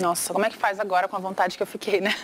Nossa, como é que faz agora com a vontade que eu fiquei, né?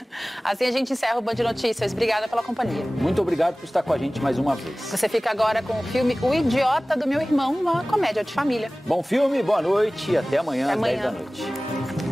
Assim a gente encerra o Band Notícias. Obrigada pela companhia. Muito obrigado por estar com a gente mais uma vez. Você fica agora com o filme O Idiota do Meu Irmão, uma comédia de família. Bom filme, boa noite e até amanhã, até amanhã. 10 da noite.